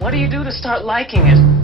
What do you do to start liking it?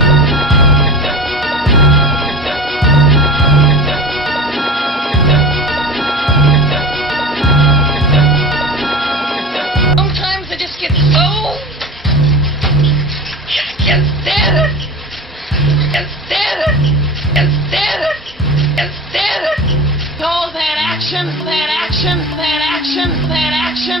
Action! That action! That action!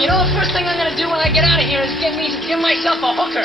You know, the first thing I'm gonna do when I get out of here is get me give myself a hooker.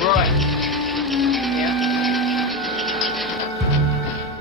Roy. Yeah.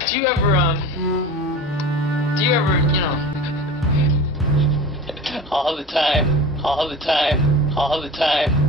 Do you ever, um, do you ever, you know, all the time, all the time, all the time,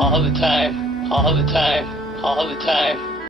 all the time, all the time, all the time,